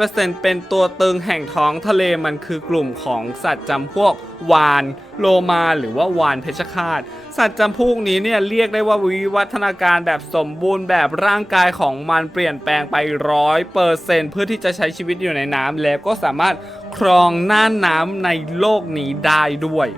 80%เป็นตัวตึงแห่งท้องทะเลมันคือกลุ่มของสัตว์จำพวกวาน โลมาหรือว่าวานเพชฌฆาต สัตว์จำพวกนี้เนี่ยเรียกได้ว่าวิวัฒนาการแบบสมบูรณ์แบบร่างกายของมันเปลี่ยนแปลงไปร้อยเปอร์เซ็นต์เพื่อที่จะใช้ชีวิตอยู่ในน้ำแล้วก็สามารถครองน่านน้ำในโลกนี้ได้ด้วย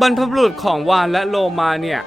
บรรพบุรุษของวานและโลมาเนี่ย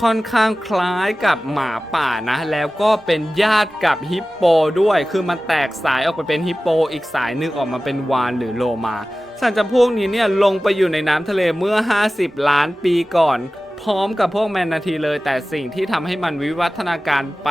ค่อนข้างคล้ายกับหมาป่านะ แล้วก็เป็นญาติกับฮิปโปด้วย คือมันแตกสายออกไปเป็นฮิปโป อีกสายหนึงออกมาเป็นวานหรือโลมาสัตว์จำพวกนี้เนี่ยลงไปอยู่ในน้ำทะเลเมื่อ 50 ล้านปีก่อน พร้อมกับพวกแมนนาทีเลย แต่สิ่งที่ทำให้มันวิวัฒนาการไป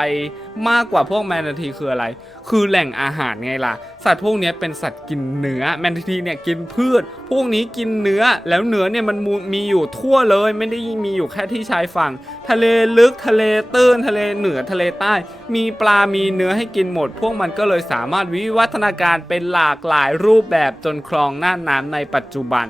มากกว่าพวกแมนนาทีคืออะไร คือแหล่งอาหารไงล่ะ สัตว์พวกนี้เป็นสัตว์กินเนื้อแมนนาทีเนี่ยกินพืช พวกนี้กินเนื้อแล้วเนื้อเนี่ยมันม,มีอยู่ทั่วเลย ไม่ได้มีอยู่แค่ที่ชายฝั่ง ทะเลลึกทะเลตื้นทะเลเหนือทะเลใต้ มีปลามีเนื้อให้กินหมด พวกมันก็เลยสามารถวิวัฒนาการเป็นหลากหลายรูปแบบจนครองน่านน้ำในปัจจุบัน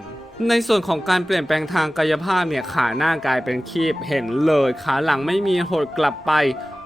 ในส่วนของการเปลี่ยนแปลงทางกายภาพเนี่ยขาหน้ากลายเป็นคีบเห็นเลยขาหลังไม่มีหดกลับไป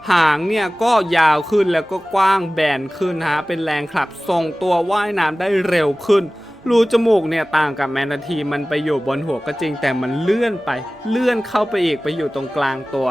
หางเนี่ยก็ยาวขึ้นแล้วก็กว้างแบนขึ้นฮะเป็นแรงขับส่งตัวว่ายน้ำได้เร็วขึ้นรูจมูกเนี่ยต่างกับแมนนาทีมันไปอยู่บนหัวก็จริง แต่มันเลื่อนไป เลื่อนเข้าไปอีกไปอยู่ตรงกลางตัว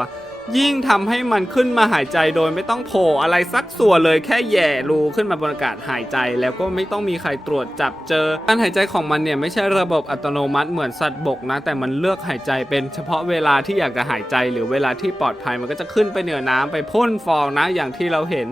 ยิ่งทำให้มันขึ้นมาหายใจโดยไม่ต้องโผล่อะไรสักส่วนเลยแค่แย่รูขึ้นมาบนอากาศหายใจ แล้วก็ไม่ต้องมีใครตรวจจับเจอ การหายใจของมันเนี่ยไม่ใช่ระบบอัตโนมัติเหมือนสัตว์บกนะ แต่มันเลือกหายใจเป็นเฉพาะเวลาที่อยากจะหายใจหรือเวลาที่ปลอดภัยมันก็จะขึ้นไปเหนือน้ำไปพ่นฟองนะอย่างที่เราเห็น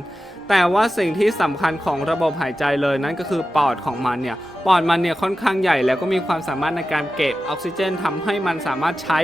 แต่ว่าสิ่งที่สำคัญของระบบหายใจเลยนั่นก็คือปอดของมันเนี่ย ปอดมันเนี่ยค่อนข้างใหญ่แล้วก็มีความสามารถในการเก็บออกซิเจนทำให้มันสามารถใช้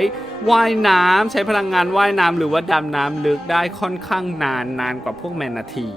ว่ายน้ำใช้พลังงานว่ายน้ำหรือว่าดำน้ำลึกได้ค่อนข้างนานนานกว่าพวกแมนนาที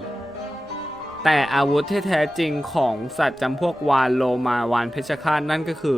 แต่อาวุธที่แท้จริงของสัตว์จำพวกวานโลมาวานเพชฌฆาตนั่นก็คือ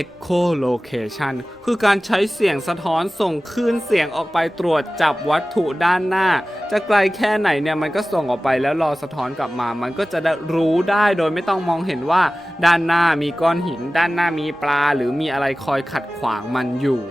echolocation คือการใช้เสียงสะท้อนส่งคลื่นเสียงออกไปตรวจจับวัตถุด้านหน้า จะไกลแค่ไหนเนี่ยมันก็ส่งออกไปแล้วรอสะท้อนกลับมา มันก็จะรู้ได้โดยไม่ต้องมองเห็นว่า ด้านหน้ามีก้อนหิน ด้านหน้ามีปลา หรือมีอะไรคอยขัดขวางมันอยู่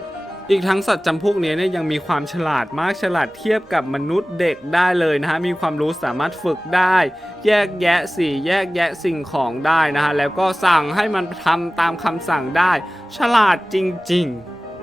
อีกทั้งสัตว์จำพวกนี้เนี่ยยังมีความฉลาดมากฉลาดเทียบกับมนุษย์เด็กได้เลยนะฮะมีความรู้สามารถฝึกได้ แยกแยะสีแยกแยะสิ่งของได้นะฮะแล้วก็สั่งให้มันทำตามคำสั่งได้ ฉลาดจริง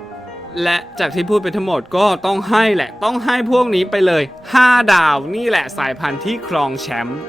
ๆและจากที่พูดไปทั้งหมดก็ต้องให้แหละต้องให้พวกนี้ไปเลย 5 ดาวนี่แหละสายพันธุ์ที่ครองแชมป์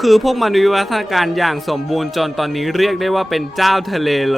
คือพวกมันวิวัฒนาการอย่างสมบูรณ์จนตอนนี้เรียกได้ว่าเป็นเจ้าทะเลเลย